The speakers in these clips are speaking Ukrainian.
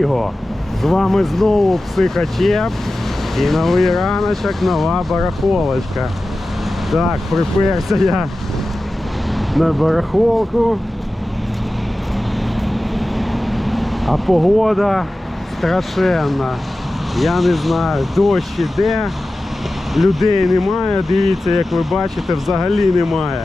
Аміго! З вами знову психачеп і новий раночок, нова барахолочка. Так, приперся я на барахолку. А погода страшенна. Я не знаю, дощ іде, людей немає. Дивіться, як ви бачите, взагалі немає.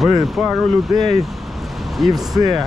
Блин, пару людей і все.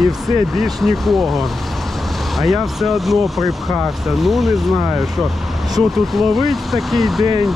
І все, більш нікого. А я все одно припхався. Ну не знаю, що, що тут ловить в такий день.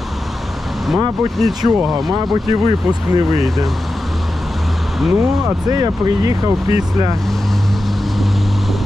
Мабуть, нічого, мабуть, і випуск не вийде. Ну, а це я приїхав після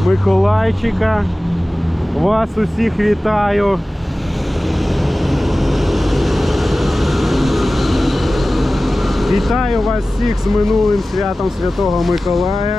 Миколайчика. Вас усіх вітаю. Вітаю вас всіх з минулим святом Святого Миколая.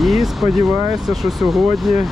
І сподіваюся, що сьогодні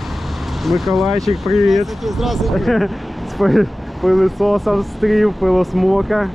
Миколайчик, привіт. З пи- пилисосом стрів, пилосмока.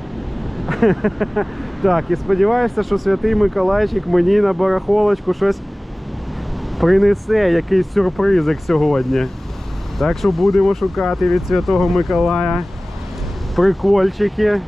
Так, і сподіваюся, що святий Миколайчик мені на барахолочку щось принесе, якийсь сюрпризик сьогодні. Так що будемо шукати від Святого Миколая прикольчики.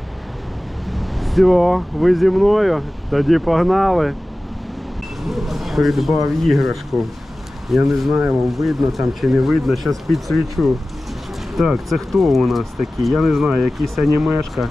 Все, ви зі мною? Тоді погнали. Придбав іграшку. Я не знаю, вам видно там чи не видно. Зараз підсвічу. Так, це хто у нас такий? Я не знаю, якийсь анімешка.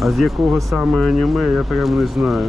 А з якого саме аніме, я прям не знаю.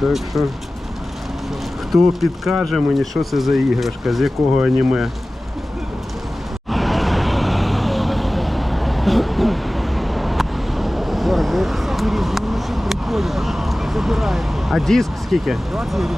Так що, хто підкаже мені, що це за іграшка, з якого аніме? А диск скільки? 20 гривень.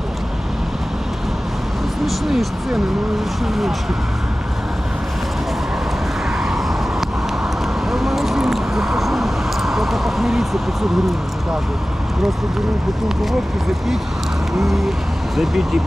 Ну, смішні ж ціни, ну ще менше. Я в магазин захожу, тільки похмелиться 500 гривень. Ну, Просто беру бутылку водки, запить і... Забить и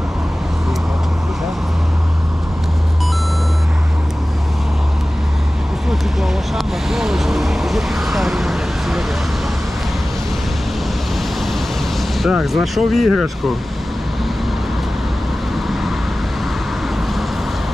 Так, знайшов іграшку.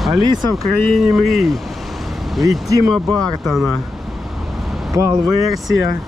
Аліса в країні мрій від Тіма Бартона. Пал-версія.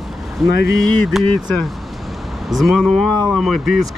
На Wii, дивіться, з мануалами, диск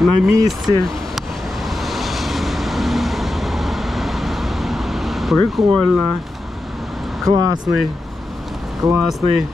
на місці. Прикольно. Класний. Класний.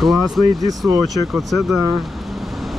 Класний дісочок. Оце да.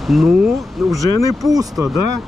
Ну, вже не пусто, да?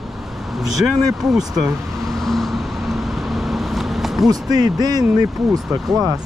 Вже не пусто. Пустий день не пусто, клас.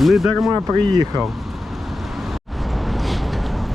Не дарма приїхав.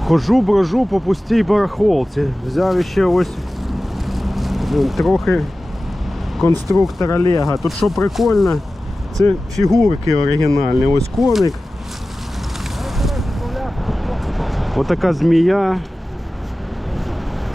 Хожу, брожу по пустій барахолці. Взяв ще ось ну, трохи конструктора Лего. Тут що прикольно, це фігурки оригінальні. Ось коник. Отака змія.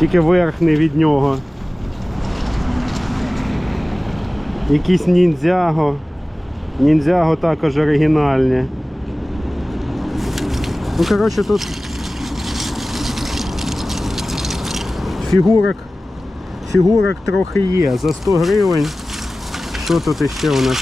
Тільки верхний від нього. Якісь ніндзяго. Ніндзяго також оригінальні. Ну, коротше, тут фігурок, фігурок трохи є. За 100 гривень. Що тут іще у нас?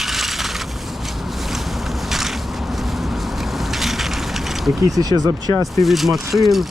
Якісь ще запчасти від машин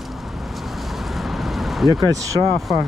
якась шафа,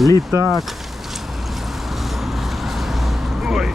літак. Ой,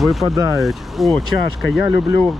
випадають. О, чашка. Я люблю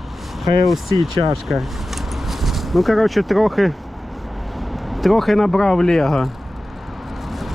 HLC чашка. Ну, коротше, трохи трохи набрав Лего.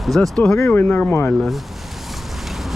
За 100 гривень нормально.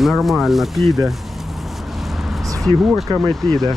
Нормально, піде. З фігурками піде.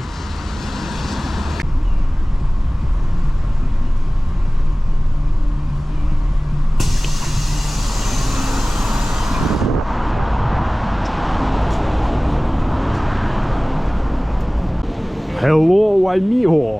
Amigo!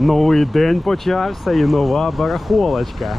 Новий день почався і нова барахолочка.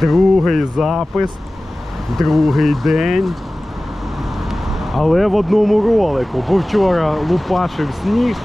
Другий запис, другий день. Але в одному ролику, бо вчора лупашив сніг,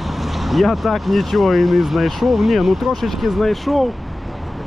я так нічого і не знайшов. Ні, ну трошечки знайшов,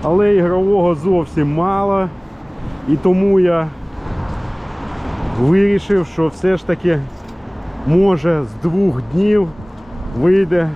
але ігрового зовсім мало. І тому я вирішив, що все ж таки може з двох днів вийде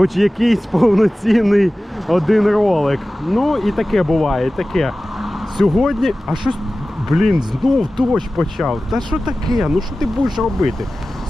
хоч якийсь повноцінний один ролик. Ну і таке буває, таке. Сьогодні, а щось, блін, знов дощ почав. Та що таке? Ну що ти будеш робити?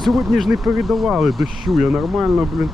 Сьогодні ж не передавали дощу, я нормально, блін,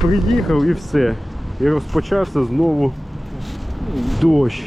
приїхав і все. І розпочався знову дощ.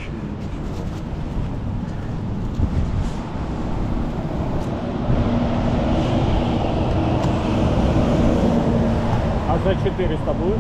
А за 400 будет?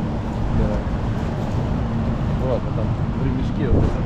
Ладно, там в ремешке вот это.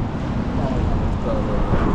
Да, да, да.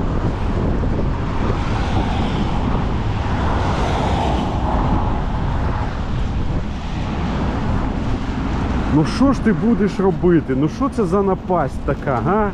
Ну що ж ти будеш робити? Ну що це за напасть така, га?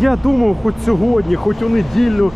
Я думав, хоч сьогодні, хоч у неділю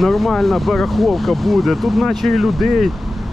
нормальна барахолка буде. Тут наче і людей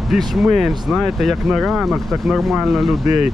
більш-менш, знаєте, як на ранок, так нормально людей.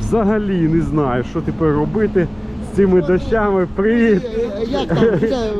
Взагалі не знаю, що тепер робити з цими дощами. Привіт! Як там буде?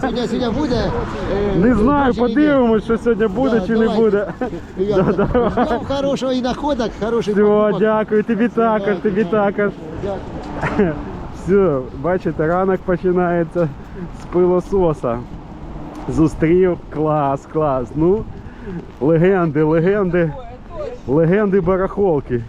Сьогодні, сьогодні буде? е, Не знаю, чи ні? подивимось, що сьогодні буде Да, чи не давайте. буде. Як Да, давай. Ну, хорошого і находок, хороший Все, покупок. дякую, тобі також, тобі також. Дякую. Все, бачите, ранок починається з пилососа. Зустрів клас, клас. Ну, легенди, легенди, легенди барахолки.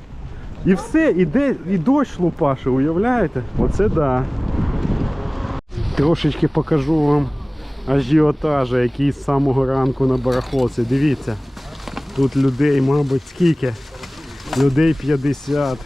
І все, іде, і дощ лупаше, уявляєте? Оце да. Трошечки покажу вам ажіотажа, який з самого ранку на барахолці. Дивіться, тут людей, мабуть, скільки? Людей 50.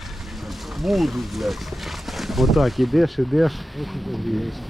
Буду, блядь. Отак ідеш, ідеш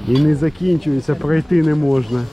і не закінчується, пройти не можна.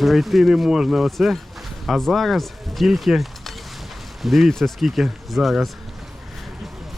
Пройти не можна. Оце. А зараз тільки дивіться скільки зараз.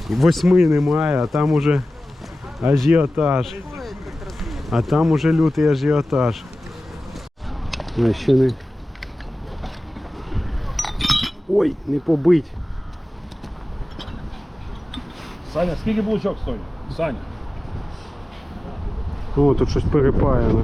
Восьми немає, а там уже ажіотаж. А там уже лютий ажіотаж. А ще не. Ой, не побить. Саня, скільки блочок стоїть? Саня. О, тут щось перепаяно.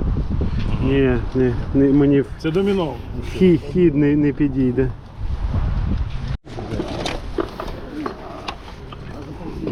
Ні, ні, не, мені Це доміно. хід, хід не, не підійде.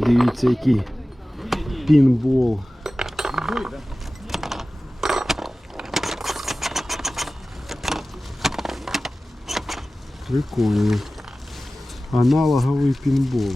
Дивіться, який пінбол. Прикольно. Аналоговий пінбол.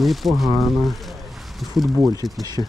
Непогано. Футбольчик ще.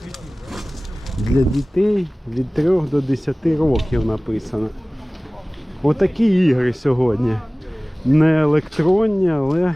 Для дітей від 3 до 10 років написано. Отакі ігри сьогодні. Не електронні, але,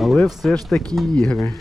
але все ж таки ігри.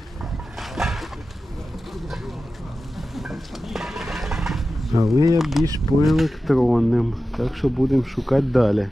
Але я більш по електронним. Так що будемо шукати далі.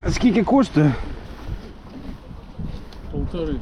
А скільки коштує? Полтори.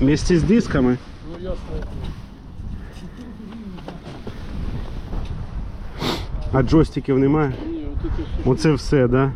Вместе з дисками? Ну ясно. А джойстиків немає? Ні. Оце все, так? Да?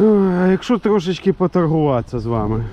А якщо трошечки поторгуватися з вами?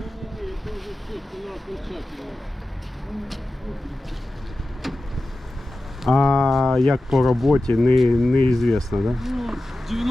А як по роботі, не, неізвісно, да? Ну, 99%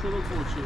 що робочі.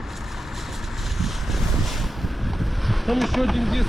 Там ще один диск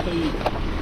стоїть.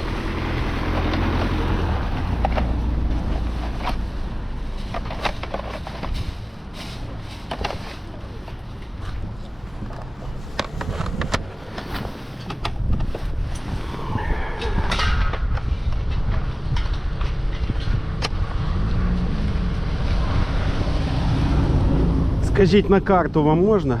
Скажіть на карту вам можна?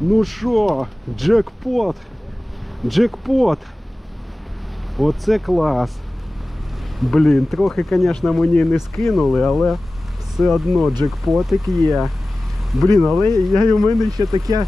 Ну що, джекпот! Джекпот! Оце клас! Блін, трохи, звісно, мені не скинули, але все одно джекпотик є. Блін, але я, у мене ще таке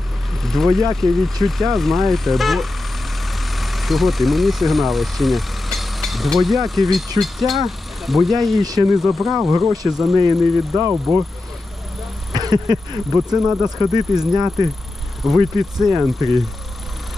двояке відчуття, знаєте, бо. Чого ти мені сигналиш чи ні? Двояке відчуття, бо я її ще не забрав, гроші за неї не віддав, бо Бо це треба сходити зняти в епіцентрі.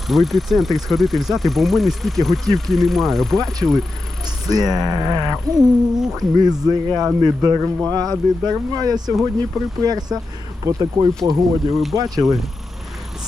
В епіцентрі сходити взяти, бо в мене стільки готівки немає. Бачили? Все! Ух, не зря, не дарма, не дарма. Я сьогодні приперся по такій погоді. Ви бачили?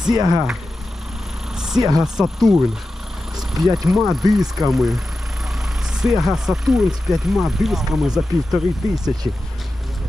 Сега! Сега Сатурн з п'ятьма дисками. Сега Сатурн з п'ятьма дисками за півтори тисячі.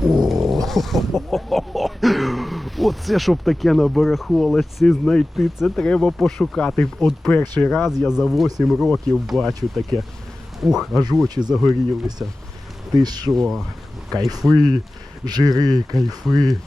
О, Оце щоб таке на барахолоці знайти, це треба пошукати. От перший раз я за 8 років бачу таке. Ух, аж очі загорілися. Ти що? Кайфи, жири, кайфи.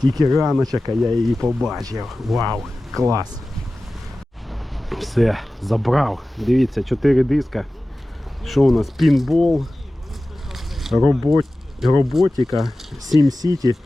Тільки раночок, я її побачив. Вау, клас. Все, забрав. Дивіться, 4 диска. Що у нас? Пінбол, робот, роботіка, City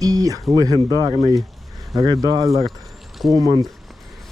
і легендарний Red Alert, Command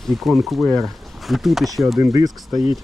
і Conquer. І тут ще один диск стоїть.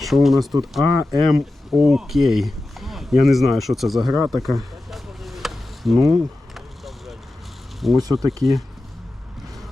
Що у нас тут? AMOK. Я не знаю, що це за гра така. Ну, ось отакі.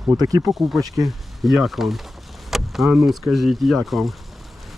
Отакі покупочки. Як вам? А ну скажіть, як вам?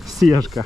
Сєшка.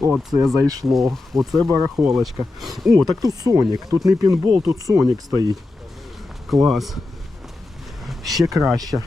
Оце зайшло. Оце барахолочка. О, так тут Сонік. Тут не пінбол, тут Сонік стоїть. Клас. Ще краще.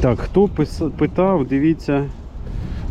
Так, хто питав, дивіться.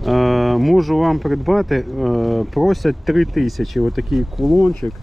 Е, можу вам придбати. Е, просять 3 тисячі. Отакий кулончик.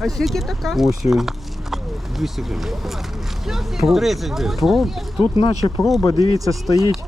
А скільки така? Ось він. 200 гривень. Про- 30 гривень. Проб, тут наче проба, дивіться, стоїть.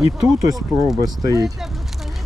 І тут ось проба стоїть.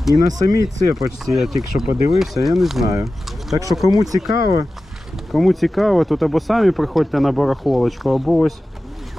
І на самій цепочці я тільки що подивився, я не знаю. Так що кому цікаво, кому цікаво, тут або самі приходьте на барахолочку, або ось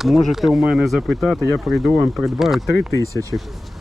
можете у мене запитати, я прийду вам придбаю 3 тисячі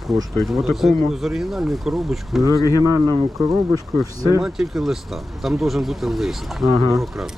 коштують. В такому З оригінальною коробочкою. з оригінальному коробочкою все. Нема тільки листа. Там має бути лист. Ага. Бюрократ.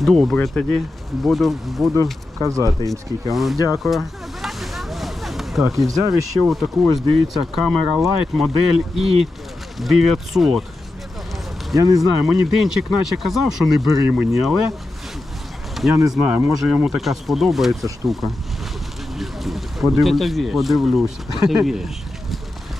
Добре тоді. Буду, буду казати їм скільки. Дякую. Так, і взяв іще отаку ось, дивіться, камера Light модель i 900. Я не знаю, мені Денчик наче казав, що не бери мені, але я не знаю, може йому така сподобається штука. Подив... Вот это вещь. Подивлюсь. Это вещь.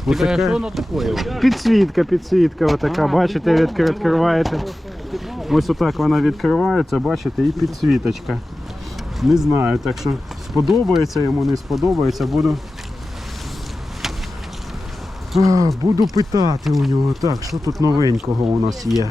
Ты Отака- говоришь, что оно такое? Підсвітка, підсвітка, отака, бачите, відкр- відкриваєте. Ось отак вона відкривається, бачите, і підсвіточка. Не знаю, так що сподобається йому, не сподобається, буду. А, буду питати у нього. Так, що тут новенького у нас є?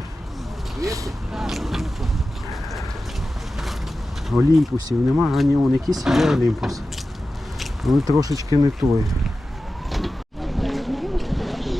Олімпусів нема, а ні, он якийсь є Олімпус. Але трошечки не той.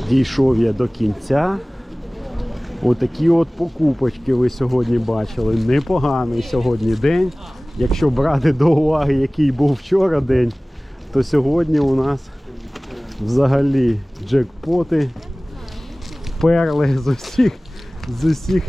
Дійшов я до кінця. Отакі от покупочки ви сьогодні бачили. Непоганий сьогодні день. Якщо брати до уваги, який був вчора день, то сьогодні у нас взагалі джекпоти, перли з усіх, з усіх,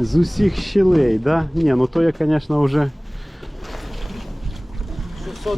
з усіх щелей. Да? Ні, ну то я, звісно, вже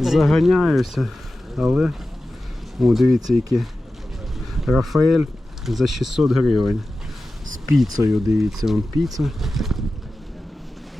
заганяюся, але о, дивіться, які Рафаель за 600 гривень. З піцею, дивіться, вон піца.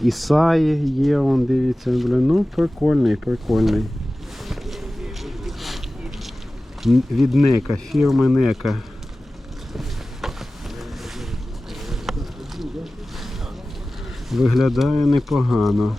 Ісаї є, вон, дивіться, блін, ну прикольний, прикольний. Від Нека, фірми Нека. Виглядає непогано.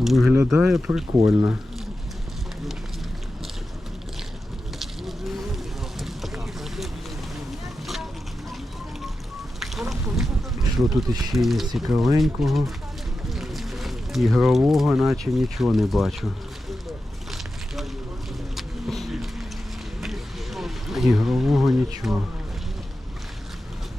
Виглядає прикольно. Що тут іще є цікавенького? Ігрового, наче нічого не бачу. Ігрового нічого.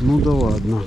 Ну да ладно.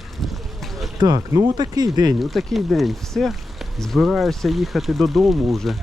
Так, ну отакий день, отакий день. Все. Збираюся їхати додому вже.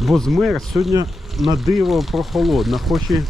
Бо змер сьогодні на диво прохолодно. Хоч і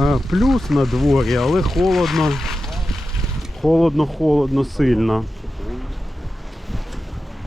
а, плюс на дворі, але холодно. Холодно, холодно сильно.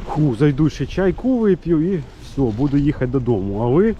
Фу, зайду ще чайку вип'ю і все, буду їхати додому. А ви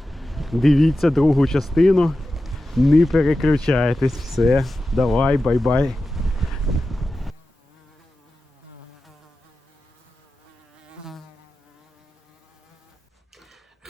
дивіться другу частину Не переключайтесь, все. Давай, бай-бай.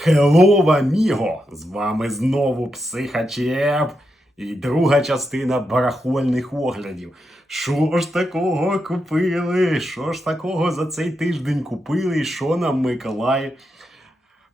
Hello, аміго! З вами знову Психачеп і друга частина барахольних оглядів. Що ж такого купили? Що ж такого за цей тиждень купили? І що нам Миколай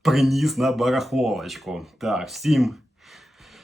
приніс на барахолочку? Так, всім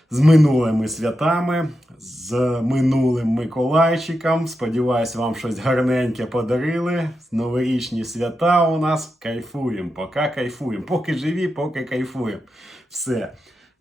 з минулими святами, з минулим Миколайчиком. Сподіваюсь, вам щось гарненьке подарили. Новорічні свята у нас. Кайфуємо, поки кайфуємо. Поки живі, поки кайфуємо. Все.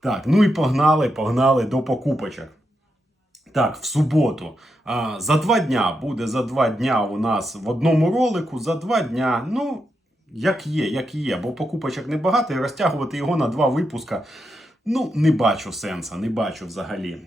Так, ну і погнали, погнали до покупочок. Так, в суботу. А, за два дня буде за два дня у нас в одному ролику. За два дня. Ну, як є, як є, бо покупочок небагато і розтягувати його на два випуска. Ну, не бачу сенсу, не бачу взагалі.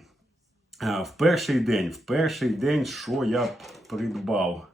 А, в перший день, в перший день, що я придбав?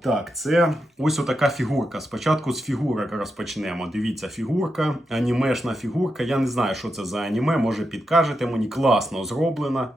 Так, це ось отака фігурка. Спочатку з фігурок розпочнемо. Дивіться, фігурка, анімешна фігурка. Я не знаю, що це за аніме, може підкажете мені. Класно зроблена.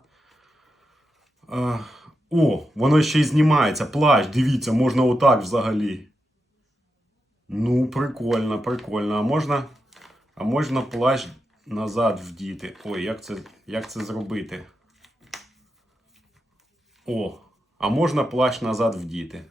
О, воно ще й знімається. Плащ, дивіться, можна отак взагалі. Ну, прикольно, прикольно. А можна. А можна плащ назад вдіти. Ой, як це, як це зробити? О, а можна плащ назад вдіти.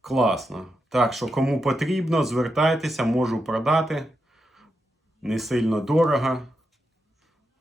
Класно. Так що, кому потрібно, звертайтеся, можу продати. Не сильно дорого.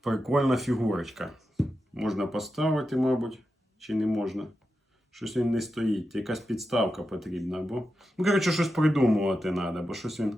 Прикольна фігурочка. Можна поставити, мабуть, чи не можна. Щось він не стоїть. Якась підставка потрібна. Або... Ну, коротше, щось придумувати треба, бо щось він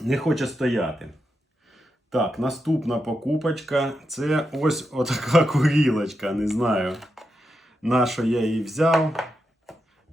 не хоче стояти. Так, наступна покупочка. Це ось отака курілочка. Не знаю, на що я її взяв.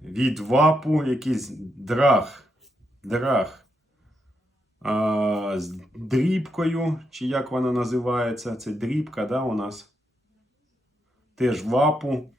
Від вапу якийсь драг. Драг. А, з дрібкою, чи як вона називається. Це дрібка, да, у нас. Теж вапу.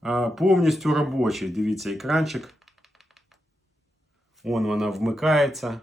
А, повністю робочий. Дивіться, екранчик. Вон вона вмикається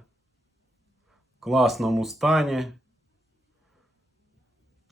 В класному стані.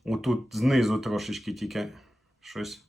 Отут знизу трошечки тільки щось.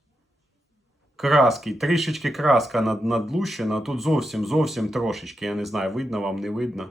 Краски. Трішечки краска над, надлущена, а тут зовсім зовсім трошечки. Я не знаю, видно вам, не видно.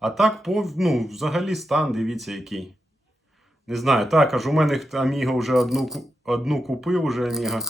А так, пов, ну, взагалі стан, дивіться, який. Не знаю, також у мене Аміга вже одну, одну купив, уже Аміга.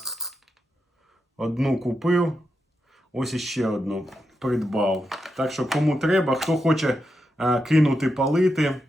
Одну купив. Ось іще одну придбав. Так що, кому треба, хто хоче е, кинути палити.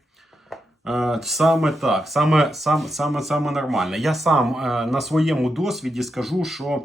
Е, Саме так, саме, саме, саме, саме нормально. Я сам е, на своєму досвіді скажу, що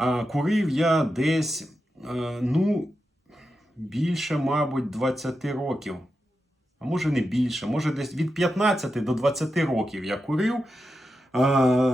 е, курив я десь ну, більше, мабуть, 20 років. А може не більше, може десь від 15 до 20 років я курив.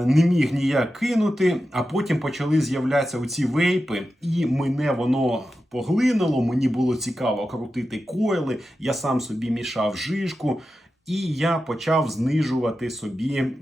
Не міг ніяк кинути, а потім почали з'являтися оці вейпи, і мене воно поглинуло. Мені було цікаво крутити койли. Я сам собі мішав жижку. І я почав знижувати собі е,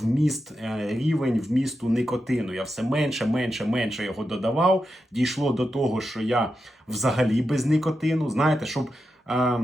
вміст, е, рівень вмісту никотину. Я все менше, менше, менше його додавав. Дійшло до того, що я взагалі без никотину. Знаєте, щоб е,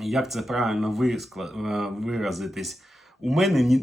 як це правильно вискла- е, виразитись. У мене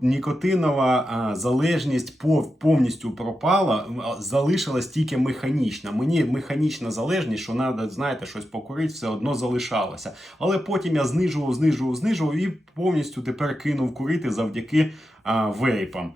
нікотинова залежність повністю пропала, залишилась тільки механічна. Мені механічна залежність, що треба, знаєте, щось покурити, все одно залишалося. Але потім я знижував, знижував, знижував і повністю тепер кинув курити завдяки а, вейпам.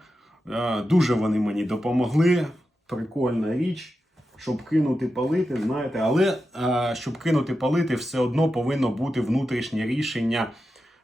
А, дуже вони мені допомогли. Прикольна річ. Щоб кинути палити, знаєте, але а, щоб кинути палити, все одно повинно бути внутрішнє рішення,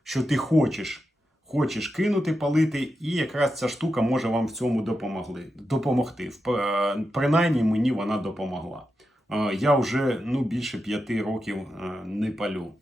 що ти хочеш. Хочеш кинути палити, і якраз ця штука може вам в цьому допомогли, допомогти. Е, Принаймні мені вона допомогла. Е, Я вже ну, більше п'яти років е, не палю.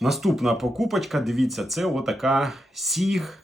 Наступна покупочка, дивіться, це отака сіг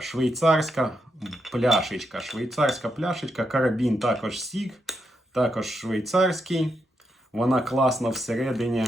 швейцарська пляшечка. Швейцарська пляшечка, карабін також сіг, також швейцарський. Вона класна всередині.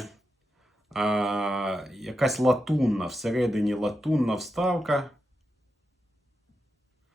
А, якась латунна, всередині латунна вставка.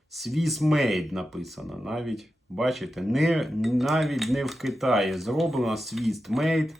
Swiss Made написано. Навіть, бачите, не, навіть не в Китаї зроблена Swiss Made.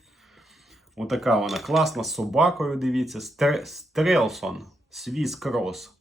Отака вона класна з собакою, дивіться. Стре- Стрелсон. Swiss крос.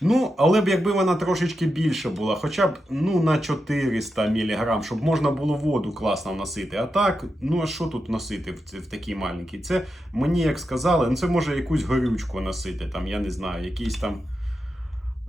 Ну, але б якби вона трошечки більше була, хоча б ну, на 400 мг, щоб можна було воду класно носити. А так, ну а що тут носити в, в такій маленькій? Це мені як сказали, ну це може якусь горючку носити, там, я не знаю, якісь там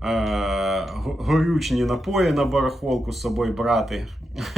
е- горючні напої на барахолку з собою брати.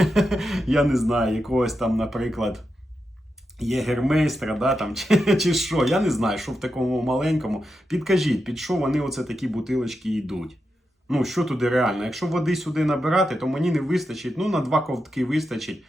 я не знаю, якогось там, наприклад. Єгермейстра, да, там, чи, чи що, я не знаю, що в такому маленькому. Підкажіть, під що вони оце такі бутилочки йдуть? Ну, що туди реально? Якщо води сюди набирати, то мені не вистачить, ну, на два ковтки вистачить.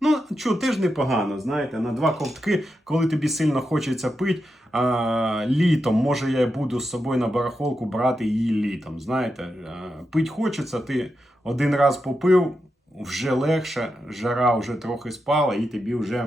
Ну, що, теж непогано, знаєте, на два ковтки, коли тобі сильно хочеться пити, а, літом, може я буду з собою на барахолку брати її літом. Знаєте, а, пить хочеться, ти один раз попив, вже легше, жара вже трохи спала, і тобі вже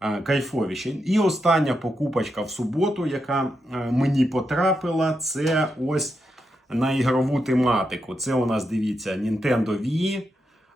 е, кайфовіше. І остання покупочка в суботу, яка е, мені потрапила, це ось на ігрову тематику. Це у нас дивіться Nintendo Wii,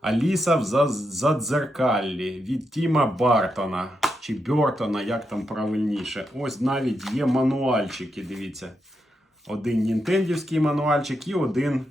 Аліса в задзеркаллі від Тіма Бартона. Чи Бертона, як там правильніше. Ось навіть є мануальчики. Дивіться. Один нінтендівський мануальчик і один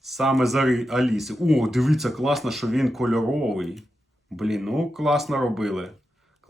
саме за Аліси. О, дивіться, класно, що він кольоровий. Блін, ну класно робили.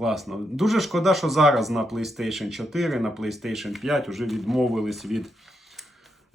Класно. Дуже шкода, що зараз на PlayStation 4, на PlayStation 5 вже відмовились від,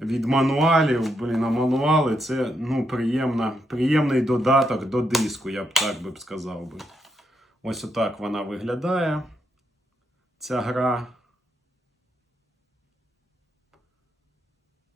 від мануалів. Блін, а мануали це ну, приємна, приємний додаток до диску, я б так би сказав би. Ось отак вона виглядає. Ця гра.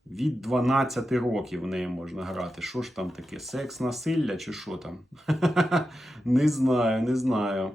Від 12 років в неї можна грати. Що ж там таке? Секс, насилля чи що там? не знаю, не знаю.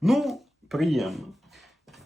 Ну, приємно.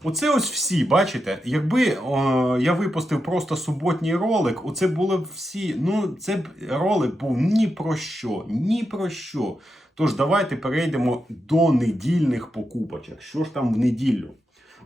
Оце ось всі, бачите, якби о, я випустив просто суботній ролик, оце були б всі. Ну, це б ролик був ні про що, ні про що. Тож давайте перейдемо до недільних покупочок. Що ж там в неділю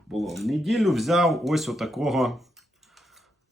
було? В неділю взяв ось отакого.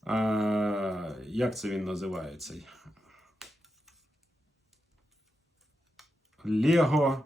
Е, як це він називається? Лего.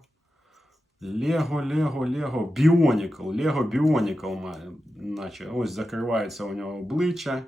Лего, Лего, Лего. Біонікл. Лего Біонікл має. Наче. Ось закривається у нього обличчя.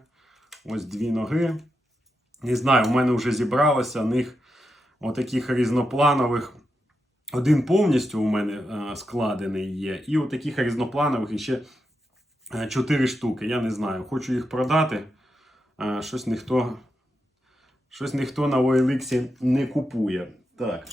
Ось дві ноги. Не знаю, у мене вже зібралося них отаких різнопланових. Один повністю у мене е, складений є. І отаких різнопланових іще е, чотири штуки. Я не знаю. Хочу їх продати. Е, щось ніхто. Щось ніхто на OLX не купує. Так.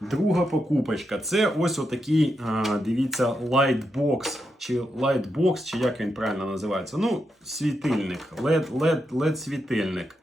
Друга покупочка. Це ось отакий, дивіться, лайтбокс, чи лайтбокс, чи як він правильно називається. Ну, світильник, LED, LED, LED світильник.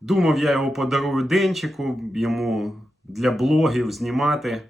Думав, я його подарую денчику, йому для блогів знімати.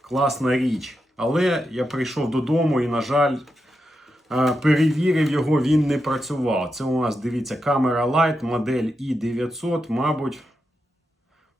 Класна річ. Але я прийшов додому і, на жаль, перевірив його, він не працював. Це у нас, дивіться, камера Light, модель i900, мабуть.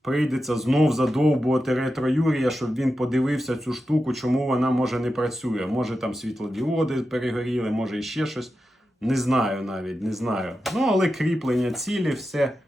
Прийдеться знов задовбувати ретро Юрія, щоб він подивився цю штуку, чому вона може не працює. Може там світлодіоди перегоріли, може іще щось. Не знаю навіть, не знаю. Ну, але кріплення цілі, все,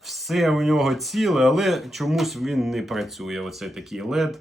все у нього ціле, але чомусь він не працює. Оце такий LED.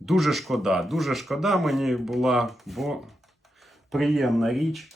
Дуже шкода, дуже шкода мені була, бо приємна річ.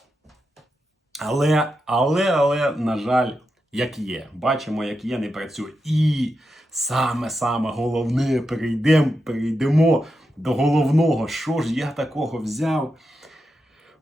Але, але, але, на жаль, як є. Бачимо, як є, не працює. І саме-саме головне, перейдемо, перейдемо до головного. Що ж я такого взяв?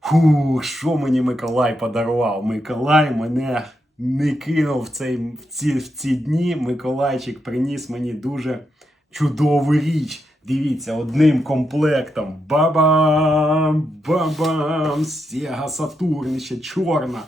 Фу, що мені Миколай подарував? Миколай мене не кинув в, цей, в, ці, в ці дні. Миколайчик приніс мені дуже чудову річ. Дивіться, одним комплектом. Бабам! Бабам! Sega Saturn ще чорна.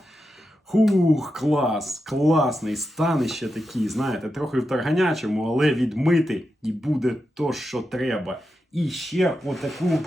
Хух, клас, класний стан ще такий, знаєте, трохи в тарганячому, але відмитий і буде то, що треба. І ще отаку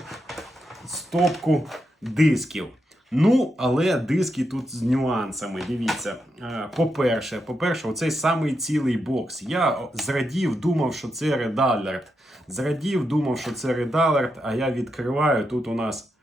стопку дисків. Ну, але диски тут з нюансами. Дивіться. Е, По-перше, по-перше, оцей самий цілий бокс. Я зрадів, думав, що це Red Alert. Зрадів, думав, що це Red Alert, а я відкриваю. Тут у нас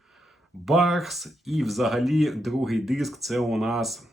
Барс, і взагалі другий диск це у нас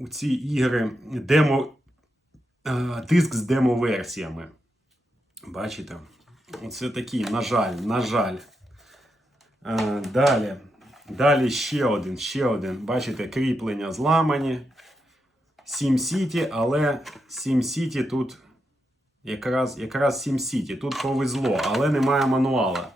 у ці ігри демо, диск з демо-версіями. Бачите? Оце такі, на жаль, на жаль. Далі. Далі ще один, ще один. Бачите, кріплення зламані. SimCity, але SimCity тут якраз, якраз SimCity. Тут повезло, але немає мануала.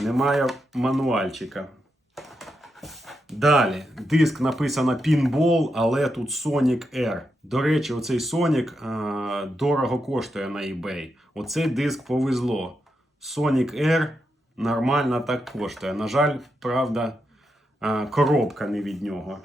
Немає мануальчика. Далі, диск написано Pinball, але тут Sonic R. До речі, оцей Sonic е, дорого коштує на eBay. Оцей диск повезло. Sonic R нормально так коштує. На жаль, правда, е, коробка не від нього.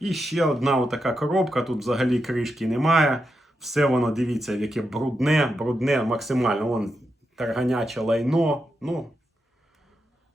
І ще одна отака коробка. Тут взагалі кришки немає. Все воно, дивіться, яке брудне, брудне максимально. Вон тарганяче лайно. Ну,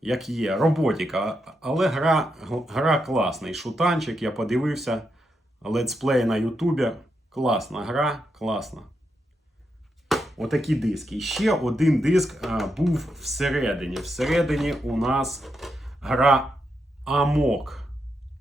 як є, роботіка. Але гра, гра класний. Шутанчик, я подивився. Летсплей на Ютубі. Класна гра, класна. Отакі диски. Ще один диск а, був всередині. Всередині у нас гра Амок.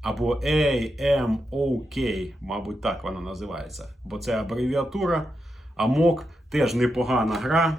Або AMOK, мабуть, так вона називається. Бо це абревіатура. Амок теж непогана гра.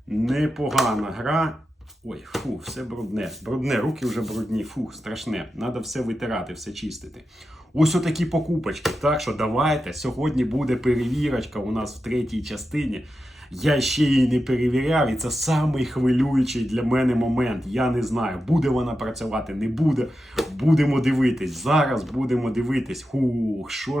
Непогана гра. Ой, фу, все брудне. Брудне, руки вже брудні, фу, страшне. Надо все витирати, все чистити. Ось отакі покупочки. Так що давайте. Сьогодні буде перевірочка у нас в третій частині. Я ще її не перевіряв, і це самий хвилюючий для мене момент. Я не знаю, буде вона працювати, не буде. Будемо дивитись. Зараз будемо дивитись. Хух, що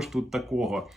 ж тут такого?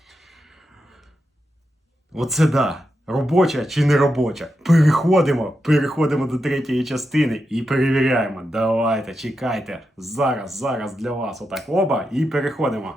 Оце да. Робоча чи не робоча? Переходимо, переходимо до третьої частини і перевіряємо. Давайте, чекайте. Зараз, зараз для вас отак оба і переходимо.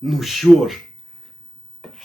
Ну що ж,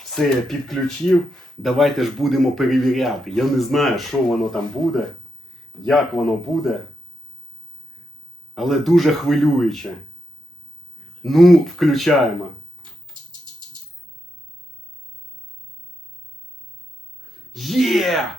все я підключив. Давайте ж будемо перевіряти. Я не знаю, що воно там буде, як воно буде. Але дуже хвилююче. Ну, включаємо. Є!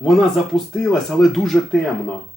Вона запустилась, але дуже темно.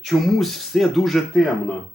Чомусь все дуже темно.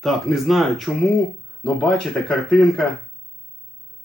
Так, не знаю чому, але бачите, картинка.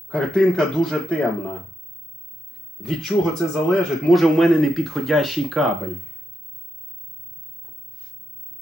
Картинка дуже темна. Від чого це залежить? Може, у мене не підходящий кабель.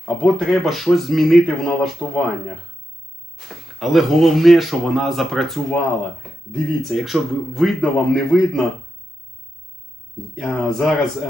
Або треба щось змінити в налаштуваннях. Але головне, що вона запрацювала. Дивіться, якщо видно вам не видно, зараз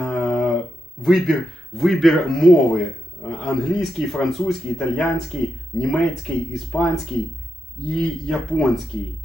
вибір, вибір мови. А, Англійський, французький, італійський, німецький, іспанський і японський.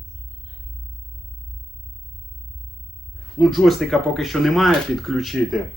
Ну, джойстика поки що немає підключити,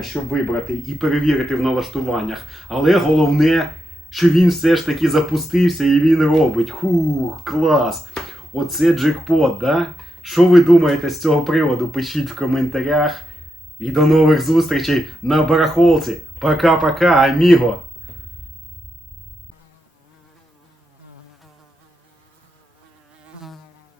щоб вибрати і перевірити в налаштуваннях. Але головне, що він все ж таки запустився і він робить. Хух, клас! Оце джекпот, да? Що ви думаєте з цього приводу? Пишіть в коментарях. І до нових зустрічей на барахолці. Пока-пока, аміго!